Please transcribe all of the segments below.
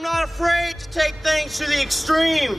I'm not afraid to take things to the extreme.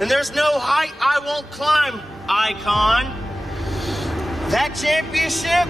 And there's no height I won't climb, icon. That championship,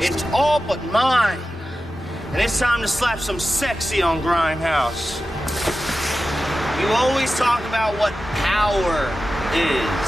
it's all but mine. And it's time to slap some sexy on Grindhouse. You always talk about what power is.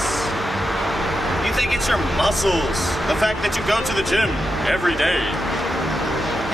You think it's your muscles, the fact that you go to the gym every day.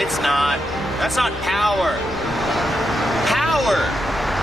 It's not. That's not power.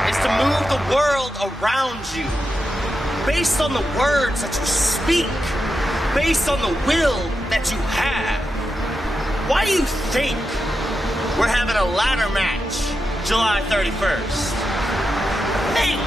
Is to move the world around you based on the words that you speak, based on the will that you have. Why do you think we're having a ladder match July 31st? Think.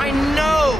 I know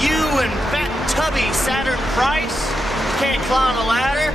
you and Fat Tubby Saturn Price can't climb a ladder.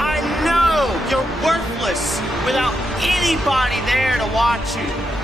I know you're worthless without anybody there to watch you.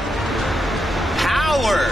Power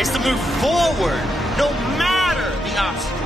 is to move forward no matter the obstacle.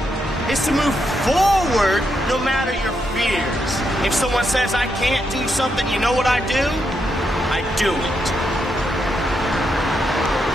It's to move forward no matter your fears. If someone says I can't do something, you know what I do? I do it.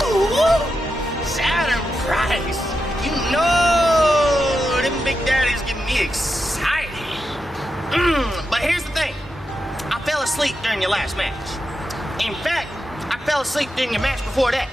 Ooh, Saturn Price. You know them big daddies get me excited. Mm, but here's the thing. I fell asleep during your last match. In fact, I fell asleep during your match before that.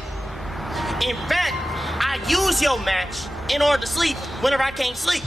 In fact, I use your match in order to sleep whenever I can't sleep.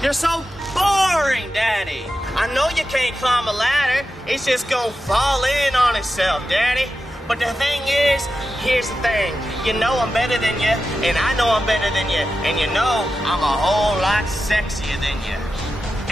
You're so boring, Daddy. I know you can't climb a ladder. It's just gonna fall in on itself, Daddy. But the thing is, here's the thing. You know I'm better than you, and I know I'm better than you, and you know I'm a whole lot sexier than you.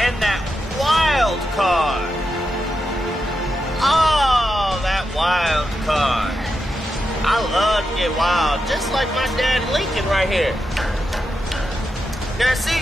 And that wild card. Oh, that wild card. I love to get wild, just like my daddy Lincoln right here. Now see,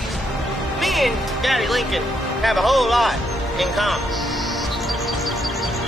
me and Daddy Lincoln have a whole lot in common.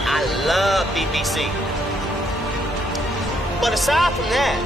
I love BBC. But aside from that,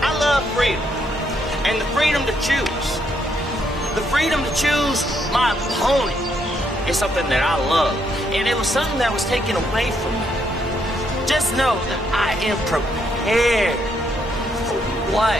I love freedom. And the freedom to choose. The freedom to choose my opponent is something that I love. And it was something that was taken away from me. Just know that I am prepared for whatever.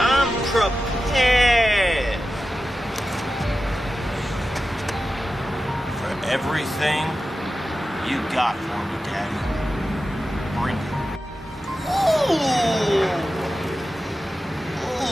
I'm prepared. For everything you got for me, Daddy. Bring it. Ooh.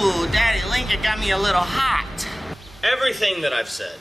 Ooh, Daddy Lincoln got me a little hot. Everything that I've said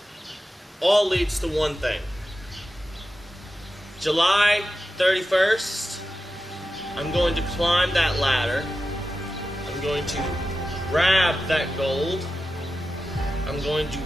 all leads to one thing. July 31st, I'm going to climb that ladder. I'm going to grab that gold. I'm going to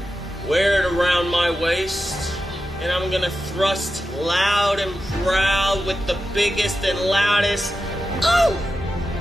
wear it around my waist. And I'm going to thrust loud and proud with the biggest and loudest oh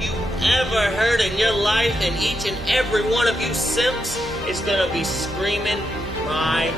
you ever heard in your life. And each and every one of you simps is going to be screaming my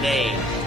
name.